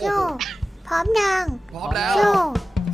โจ พร้อมยังพร้อมแล้ว โจ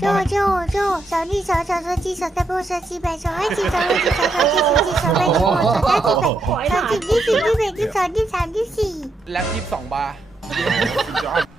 โจ โจ โจสาวนี่สาวสาวสาวจีสาวตะโบสาวจีแบสาวให้จีสาวให้จีสาวสาวจีสาวจีสาวแบสาวสาวจีแบสาวจีที่สี่ที่แบที่สองที่สามที่สี่แล็บยี่สิบสองบาร์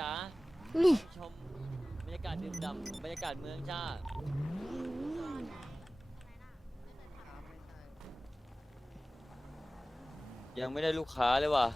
จ๊ะนี่ ชมบรรยากาศดื่มด่ำบรรยากาศเมืองจ้ายังไม่ได้ลูกค้าเลยว่ะ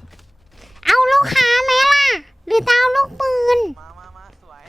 เอาลูกค้าไหมล่ะ หรือจะเอาลูกปืน มามามาสวย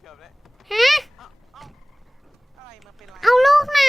เกือบเลยฮะ เอ้าเอ้าอะไรมันเป็นไรเอาลูกไหน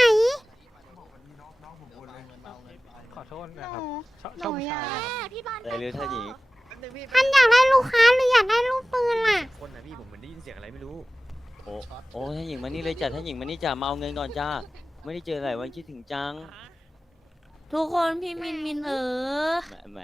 ขอโทษนะครับ ชอบหชอบนูผู้อยาชายกนะครับอะไรหรือท่านหญิง ท่านอยากได้ลูกค้าหรืออยากได้ลูกปืนล่ะ คนนะพี่ผมเหมือนได้ยินเสียงอะไรไม่รู้โอ้โอ้ท่านหญิงมานี่เลยจ้ะท่านหญิงมานี่จ้ะมาเอาเงินก่อนจ้าไม่ได้เจอหลายวันคิดถึงจังทุกคนพี่มินมินเออแหมแหม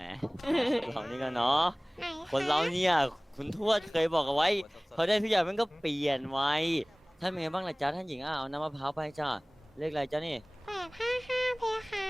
เรานี่กันเนาะไหนคนเราเนี่ยคุณทวดเคยบอกเอาไว้พอได้ทุกอย่างมันก็เปลี่ยนไว้ท่านเป็นไงบ้างล่ะจ๊ะท่านหญิงอะเอาน้ำมะพร้าวไปจ้าเลขอะไรจ้านี่แปดห้าห้าเพคะ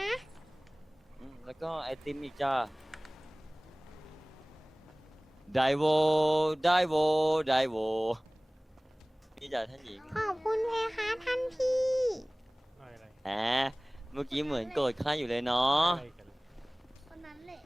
อืมแล้วก็ไอติมอีกจ้า ไดโวไดโวไดโวนี่จ้ะท่านหญิงขอบคุณเพคะท่านพี่อะไรอะไรแหมเมื่อกี้เหมือนโกรธข้าอยู่เลยเนาะอะไรกันคนนั้นแหละ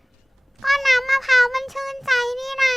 ก็น้ำมะพร้าวมันชื่นใจนี่นะ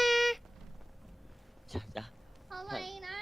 จ้ะจ้ะอะไรนะ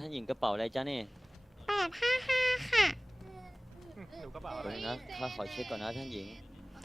ท่านหญิงกระเป๋าอะไรจ้านี่แปดห้าห้าค่ะอืมดูกระเป๋าอะเดี๋ไรยวนะข้าขอเช็คก่อนนะท่านหญิง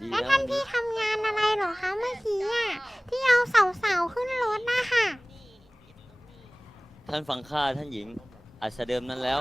ดีแล้วนะท่านพี่ทำงานอะไรเหรอคะเมื่อกี้อะที่เอาสาวๆขึ้นรถนะคะท่านฟังข้าท่านหญิงอาจจะเดิมนั้นแล้ว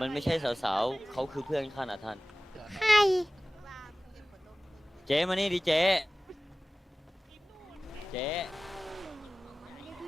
มันไม่ใช่สาวๆเขาคือเพื่อนข้านะท่าน ใครเจ๊มานี่ดิเจ๊เจ๊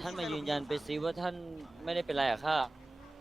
ท่านมายืนยันไปซิว่าท่านไม่ได้เป็นไรอะข้า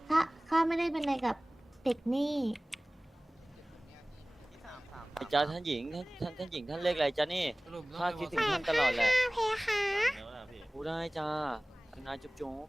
ข้าข้าไม่ได้เป็นอะไรกับเด็กนี่ ที่สามสาม ไอ้ จ้าท่านหญิงท่านท่านท่านหญิงท่านเลขอะไรจ้านี่ข้าคิดถึงท่านตลอดแหละห้าเพคะพูดได้จ้านาจุ๊บจุ๊บ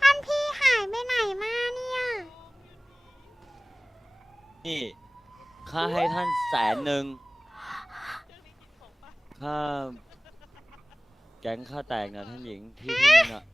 ท่านพี่หายไปไหนมาเนี่ย นี่ข้าให้ท่านแสนหนึ่งข้าแก๊งข้าแตกนะท่านหญิงที่ที่นึงอะ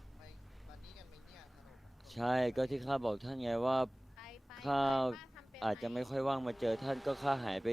ใช่ก็ที่ข้าบอกท่านไงว่าข้าอาจจะไม่ค่อยว่างมาเจอท่านก็ข้าหายไป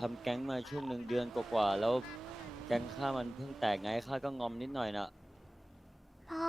ทำแก๊งมาช่วงหนึ่งเดือนกว่าๆแล้วแก๊งข้ามันเพิ่งแตกไงข้าก็งอมนิดหน่อยนะอ๋อ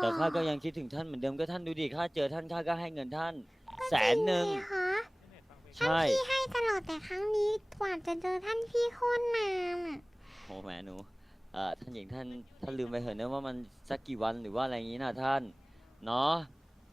แต่ข้าก็ยังคิดถึงท่านเหมือนเดิมก็ท่านดูดิข้าเจอท่านข้าก็ให้เงินท่าน แสนหนึ่งจริเหรอคะใช่พี่ให้ตลอดแต่ครั้งนี้กว่าจะเจอท่านพี่โคตรนานอะโอ้แหมหนูเอ่อท่านหญิงท่านท่านลืมไปเถอะนะว่ามันสักกี่วันหรือว่าอะไรอย่างนี้นะท่าน เนาะ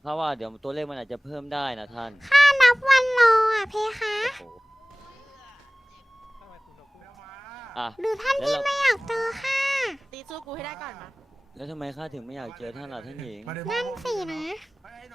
เพราะว่าเดี๋ยวตัวเลขมันอาจจะเพิ่มได้นะท่านถ้านับวันรออะเพคะโอ้โหทำไมคุณต้องพูดอะหรือท่านแล้วพี่เราไม่อยากเจอค่ะตีสู้กูให้ได้ก่อนมาแล้วทำไมข้าถึงไม่อยากเจอท่านล่ะท่านหญิง นั่นสินะ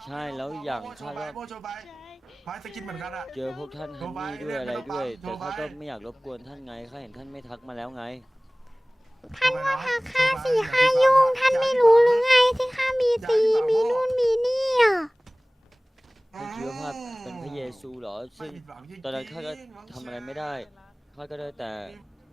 ใช่แล้วอย่างโชข้าว์ไปก็โบโชว์ไปไม้สกินเหมือนกันอะ เจอพวกท่านฮันนี่ด้วยอะไรด้วย แต่ข้าก็ไม่อยากรบกวนท่านไงข้าเห็นท่านไม่ทักมาแล้วไง ท่านก็ทักข้าสี่ข้ายุ่ง ท่านไม่รู้หรือไงที่ข้ามีตีมีนู่นมีนี่อะท่านคิดว่าภาพเป็นพระเยซูเหรอ ซึ่ง ตอนนั้นข้าก็ทำอะไรไม่ได้ ข้าก็ได้แต่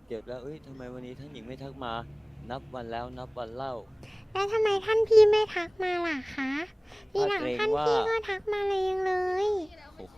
เก็บแล้วเอ้ยทำไมวันนี้ท่านหญิงไม่ทักมา นับวันแล้วนับวันเล่า แล้วทำไมท่านพี่ไม่ทักมาล่ะคะทีหลังเกรงท่านว่าพี่ก็ทักมาเลยงเลย โอ้โห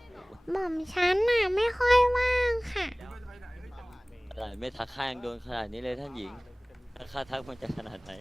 หม่อมฉันน่ะไม่ค่อยว่างค่ะขนาดไม่ทักข้ายังโดนขนาดนี้เลยท่านหญิง ถ้าทักมันจะขนาดไหน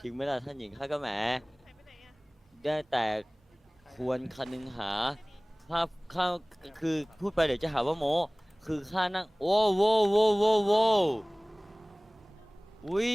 ถึงไหมล่ะท่านหญิงข้าก็แหมได้แต่ควรคนึงหาภาพข้าคือพูดไปเดี๋ยวจะหาว่าโมคือข้านั่ง โอ้โวโวโวโวอุ้ย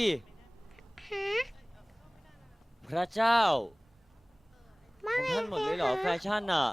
พระเจ้าว่าของท่านหมดเลยเหรอแฟชั่นอะ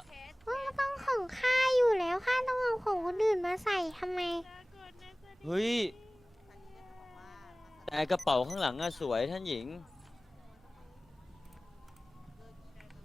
ต้องของข้าอยู่แล้วข้าต้องเอาของคนอื่นมาใส่ทำไม เฮ้ย แต่กระเป๋าข้างหลังอะสวยท่านหญิง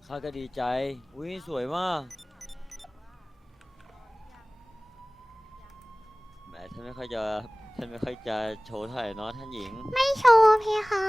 ข้าข้าก็ดีใจ อุ้ยสวยมาก แหมท่านไม่ค่อยจะท่านไม่ค่อยจะโชว์เท่าไหร่เนาะท่านหญิง ไม่โชว์เพคะ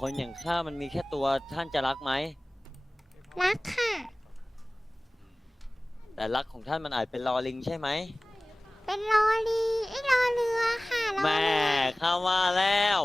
คนอย่างข้ามันมีแค่ตัวท่านจะรักไหม รักค่ะ แต่รักของท่านมันอาจเป็นลอลิงใช่ไหม เป็นรอลีไอ้รอเรือค่ะรอ แม่เรือข้าว่าแล้ว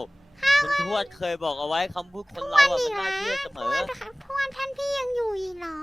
คุณทวดเคยบอกเอาไว้คำพูดคนเราอะอีมันกน่านะเชื่อเสมทอวดค่ะทวดท่านพี่ยังอยู่อีกเหรอ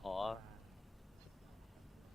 ขอ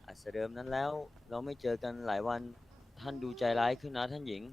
อาจจะเดิมนั้นแล้ว เราไม่เจอกันหลายวันท่านดูใจร้ายขึ้นนะท่านหญิง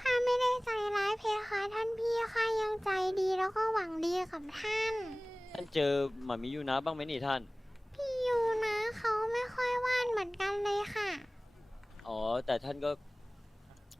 ข้าไม่ได้ใจร้ายเพคะท่านพี่ข้ายังใจดีแล้วก็หวังดีกับท่าน ท่านเจอหมามิยูนะบ้างไหมนี่ท่าน พี่ยูนะเขาไม่ค่อยว่านเหมือนกันเลยค่ะ อ๋อ แต่ท่านก็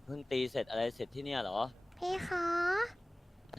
เพิ่งตีเสร็จอะไรเสร็จที่เนี่ยเหรอเพคะ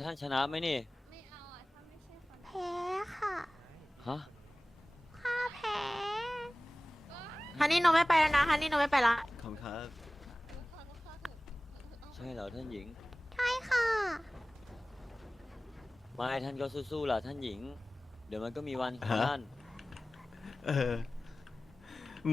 ท่านชนะไหมนี่แพ้ค่ะฮะ ข้าแพ้ฮันนี่โนไม่ไปแล้วนะฮันนี่โนไม่ไปละขอบคุณครับ ใช่เหรอท่านหญิง ใช่ค่ะไม่ท่านก็สู้ๆล่ะท่านหญิง เดี๋ยวมันก็มีวันของฮะ ท่าน เออ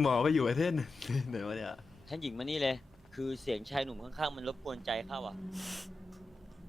หมอไปอยู่ประเทศไหนไหนวะเนี่ย ท่านหญิงมานี่เลย คือเสียงชายหนุ่มข้างๆมันรบกวนใจข้าว่ะ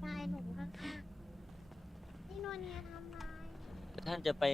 นายหนูข้างๆนี่นวลเนียทำลายท่านจะไป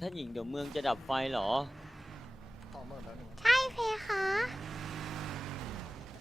ท่านหญิงเดี๋ยวเมืองจะดับไฟเหรอใช่เพคะ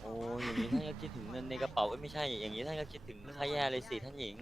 โอ้ยอย่างนี้ท่านก็คิดถึงเงินในกระเป๋าเอ้ยไม่ใช่ อย่างนี้ท่านก็คิดถึงข้าแย่เลยสิท่านหญิง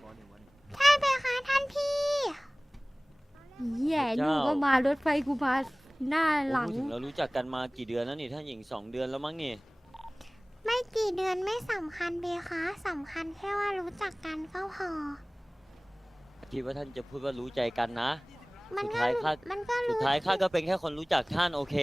ใช่เพคะท่านพี่แย่เจ้าลูกก็มารถไฟกูมาหน้าหโอ้ลัง พูดถึงเรารู้จักกันมากี่เดือนแล้วนี่ท่านหญิงสองเดือนแล้วมั้งนี่ไม่ กี่เดือนไม่สำคัญเพคะสำคัญแค่ว่ารู้จักกันก็พอ คิดว่าท่านจะพูดว่ารู้ใจกันนะ มันสุดก็ท้ายข้า มันก็สุดรู้ท้ายข้าก็เป็นแค่คนรู้จักท่านโอเค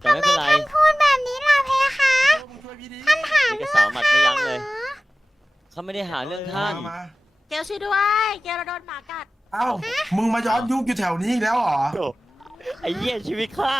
แต่ไม่เป็นไรท่านพูดแบบนี้ล่ะเพคะมึงช่วยพี่ดิท่านหานี่ก็เรื่สาอวงหมัดไม่ยั้งเหรเลอยเขาไม่ได้หาเรื่องท่านมามาเกลช่วยด้วยเกลเราโดนหมากัด เอ้า มึงมาย้อนยุคอยู่แถวนี้อีกแล้วเหรอ ไอ้เหี้ยชีวิตข้า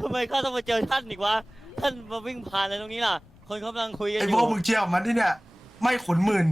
ทำไมข้าต้องมาเจอท่านอีกวะ ท่านมาวิ่งผ่านอะไรตรงนี้ล่ะ คนเขากำลังคุยกันไอ้อพวยู่กมึงเชี่ยวมันที่เนี่ย ไม่ขุนหมื่น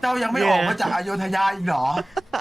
เจ้ายังไม่ออกมาจากอโยธยาอีกเหรอ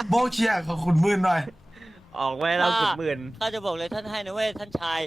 โบเชียร์กับขุนหมื่นหน่อย ออกไว้เราสุดหมื่น ข้าจะบอกเลยท่านให้นะเว้ยท่านชาย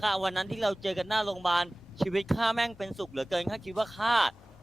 ข้าวันนั้นที่เราเจอกันหน้าโรงพยาบาลชีวิตข้าแม่งเป็นสุขเหลือเกินข้าคิดว่าข้า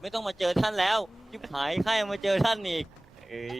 ไม่ต้องมาเจอท่านแล้วยิบหายข้ายังมาเจอท่านอีก เอ้ย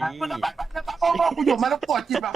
โอ้โหกูอยู่มาแล้วปวดจิตแบบ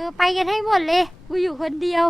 ออไปกันให้หมดเลย กูอยู่คนเดียว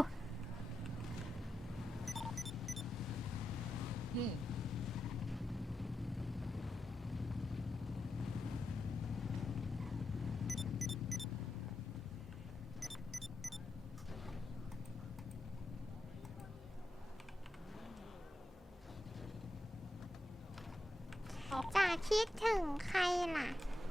จะคิดถึงใครล่ะ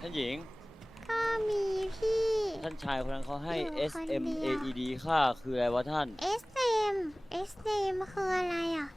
ท่านหญิง ก็มีพี่ ท่านชายคนนั้นเขาให้ อยู่ S คน M เดี A ยว E D ค่าคืออะไรวะท่าน SM SM คืออะไรอะ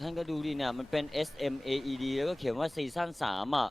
ท่านก็ดูดิเนี่ยมันเป็น S M A E D แล้วก็เขียนว่าซีซั่นสามอะ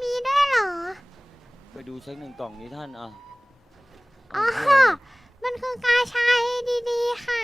มีด้วยเหรอ ไปดูสักหนึ่งกล่องนี้ท่านอะอ๋อเาเพื่อนมันคือกาชาดีๆค่ะ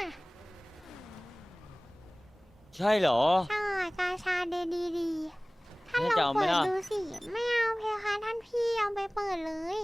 ใช่เหรอ ใช่กาชาเดดีๆท่านแม่ลจะองเอาไหมเปิดล่ะดูสิ ไม่เอาเพคะท่านพี่เอาไปเปิดเลย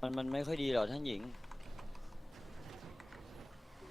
มันมันไม่ค่อยดีหรอกท่านหญิง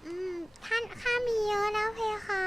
อืม ท่านข้ามีเยอะแล้วเพคะ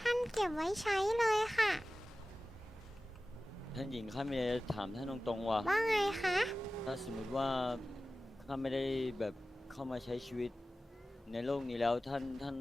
ท่านเก็บไว้ใช้เลยค่ะ ท่านหญิงข้าไม่ได้ถามท่านตรงๆว่า ว่าไงคะ ถ้าสมมติว่าข้าไม่ได้แบบเข้ามาใช้ชีวิต ในโลกนี้แล้วท่านท่าน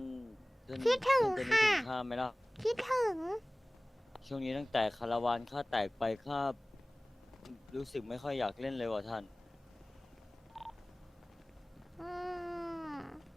ท่านคิดถึงท่านจะนึกค่ะถึงข้าไหมล่ะ คิดถึง ช่วงนี้ตั้งแต่คาราวานข้าแตกไปข้ารู้สึกไม่ค่อยอยากเล่นเลยว่ะท่าน อืม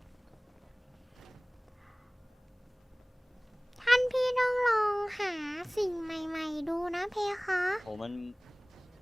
ท่านพี่ต้องลองหาสิ่งใหม่ ๆ ดูนะเพคะโหมัน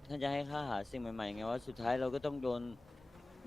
ท่านจะให้ข้าหาสิ่งใหม่ๆไงว่าสุดท้ายเราก็ต้องโดน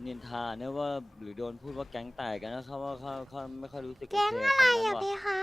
นินทาเนี่ยว่าหรือโดนพูดว่าแก๊งแตกกันนะข้าว่าข้าข้าไม่ค่อยรู้สึกโอแก๊ง เคอะไรกับอะคำนั้นเพว่ะคะ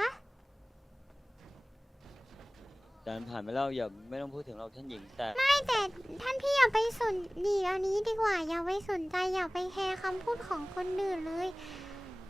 แต่มันผ่านไปแล้วอย่าไม่ต้องพูดถึงเราท่านหญิง แต่ไม่แต่ท่านพี่อย่าไปสนดีอันนี้ดีกว่า อย่าไปสนใจอย่าไปแคร์คำพูดของคนอื่นเลย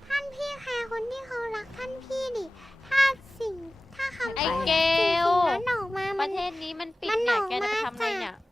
ท่านพี่แคร์คนที่เขารักท่านพี่ดิ ถ้าสิ่งถ้าคำไอ้พูดเกสิ่งล นั้นออกมาปมัระนเทศนี้มันปิดมันเนี่ยออกแกจะมาไปทำอะไรจาก เนี่ยเฮ้ย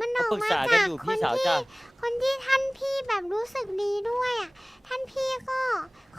มันออกปรึกมาษากันจากอยู่คพี่นสาวที่จ้าคนที่ท่านพี่แบบรู้สึกดีด้วยอะท่านพี่ก็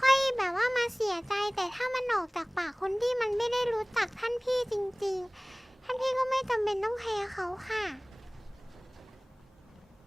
ค่อยแบบว่ามาเสียใจ แต่ถ้ามันออกจากปากคนที่มันไม่ได้รู้จักท่านพี่จริง ๆ ท่านพี่ก็ไม่จำเป็นต้องแคร์เขาค่ะ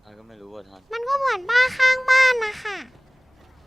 ท่านก็ไม่รู้ว่าท่าน มันก็เหมือนบ้าข้างบ้านนะคะ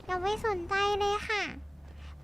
อย่าไปสนใจเลยค่ะ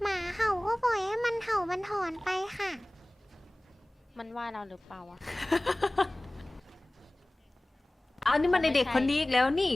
หมาเห่าก็ปล่อยให้มันเห่ามันถอนไปค่ะ มันว่าเราหรือเปล่าวะเอานี่มันเด็กๆคนนี้อีกแล้วนี่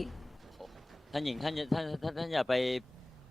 ท่านหญิงท่านอย่าท่านท่านท่านอย่าไป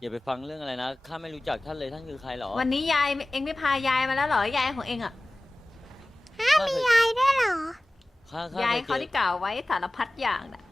อย่าไปฟังเรื่องอะไรนะข้าไม่รู้จักท่านเลยท่านคือใครเหรอวันนี้ยายเองไม่พายายมาแล้วเหรอยายของเองอะข้าเคยยายด้วยเหรอ ข้าข้ายายเคเขายเจที่อกล่าวไว้สารพัดอย่างน่ะ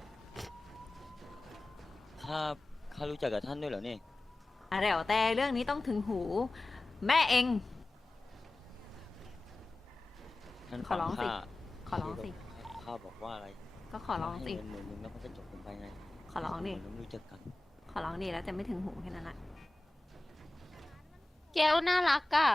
ข้าข้ารู้จักกับท่านด้วยเหรอนี่อะแล้วแต่เรื่องนี้ต้องถึงหู แม่เอง ท่านขอร้องสิข้าขอร้องสิ ข้าบอกว่าอะไร ก็ขอร้องสิ ให้เงินหมื่นหนึงแล้วมันก็จบกันไปไงขอร้องดิเหมืนเรารู้จักกัน ขอร้องดิแล้วจะไม่ถึงหูแค่นั้นแหละแก้วน่ารักอะ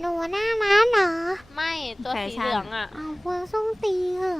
หนูหน้าม้าเหรอไม่ตัวสีเหลืองอะเอาพวงส่งตีเหอะ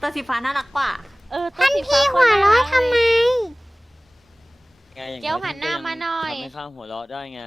ตัวสีฟ้าน่ารักกว่า เออตัวสีฟ้าพี่หัวเราะทำไม ไงอย่างแก้วหันหน้ามาหน่อย ทำให้ข้าหัวเราะได้ไง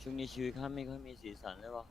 ช่วงนี้ชีวิตข้าไม่ค่อยมีสีสันเลยว่ะ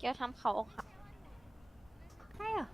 แก้วทำเขาอกหักใช่เหรอ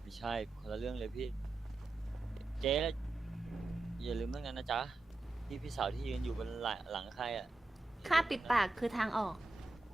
ไม่ใช่คนละเรื่องเลยพี่ เจ๊แล้วอย่าลืมเรื่องนั้นนะจ๊ะพี่พี่สาวที่ยืนอยู่บนหลังหลังใครอะค่าปิดปากคือทางออก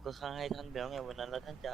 ก็ข้าให้ท่านไปแล้วไงวันนั้นแล้วท่านจะ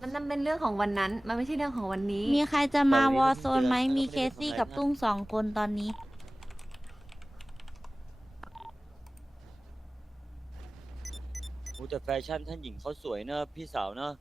มันนั่นเป็นเรื่องของวันนั้น มันไม่ใช่เรื่องของวันนี้ มีใครจะมาแต่วันนี้วอผมโซนไหมเตือนมีแล้วเคไม่ได้ซี่ทำอะไรกับนะตุ้งสองคนตอนนี้ อ้แต่แฟชั่นท่านหญิงเขาสวยเนอะพี่สาวเนอะ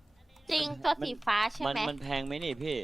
จริงตัวสีฟ้าใช่มันไหมมันแพงไหมนี่พี่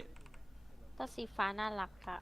ตัวสีฟ้าน่ารักอะ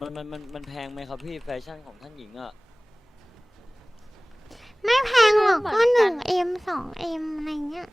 มันมันมันมันแพงไหมครับพี่แฟชั่นของท่านหญิงอะไม่แพงหรอกก็หนึ่งเอ็มสองเอ็มอะไรเงี้ย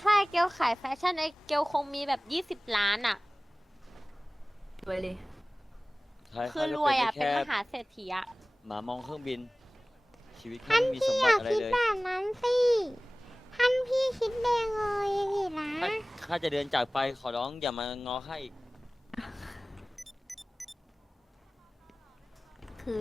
ถ้าเกลขายแฟชั่นไอ้เกลคงมีแบบ20 ล้านอะรวยเลย ใช่คือข้ารวยอะได้เป็นแค่มหาเศรษฐีอะหมามองเครื่องบิน ชีวิตท่าข้านไม่มีสพี่มอบัย่าติอะไรคิดเลยแบบนั้นสิ ท่านพี่คิดแดงเลยสินะ ถ้าข้าจะเดินจากไปขอร้องอย่ามางอข้าอีกคือ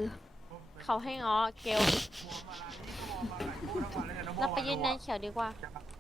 เขาให้ง้อเกลเราไปยืนยันเขียวดีกว่า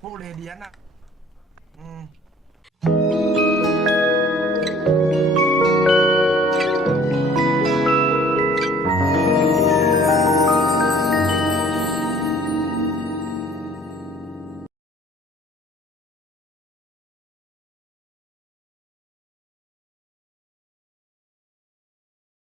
พวกเรเดียนอะ อืม